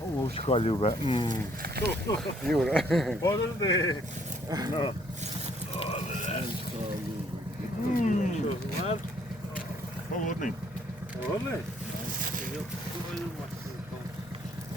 Вовчка любе. Юра. Подожди. Холодний. Холодний?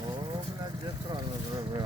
О, блядь, де правильно зробив.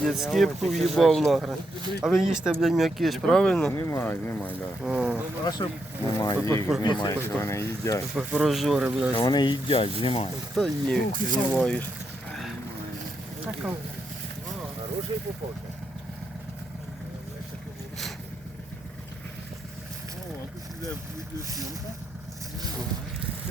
Дід скипку в'їбав нахрен. А ви їсте, блядь, м'якиш, правильно? Немає, немає, да. О, що? Немає, їх знімай, що вони їдять. прожори, Та блядь. Вони їдять, знімай. Та їм знімаєш.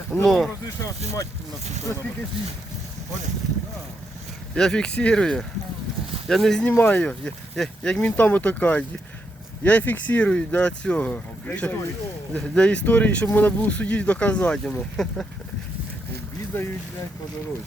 Ну, на я фіксую. Я не знімаю. Я, я, як мінтам отакають. Я фіксую для цього. Для, для історії, щоб можна було судити доказати йому. Обідають, блядь, по дорозі.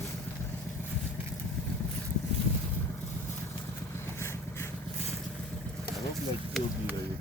Роблять і обідають.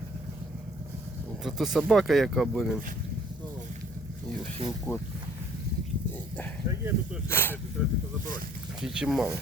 То, то собака яка буде. Йошин кот. Та є тут ось ще, треба позабирати. Чи чимало.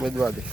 Медведик.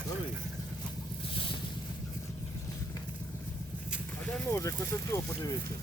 А де ножик, ось от цього подивіться.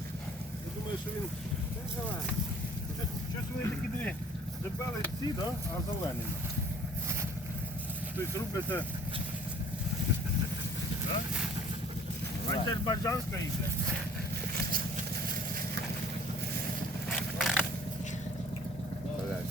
Я думаю, що він... Щось вони такі дві. Дебели ці, да? а зелені. Тобто рубляться... Да? А це ж баджанська їде.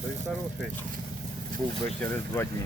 Той хороший був би через два дні.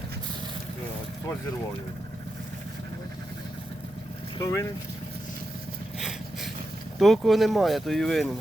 Хто зірвав його? Хто винен? Того, кого немає, то і винен.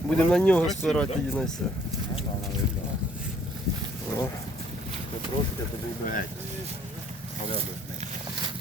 Будемо на нього спирати да? і на все. Ну. О. Трошки, геть. Порядочний.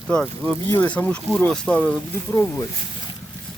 Так, об'їли, саму шкуру оставили, буду пробувати.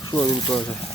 Що він каже?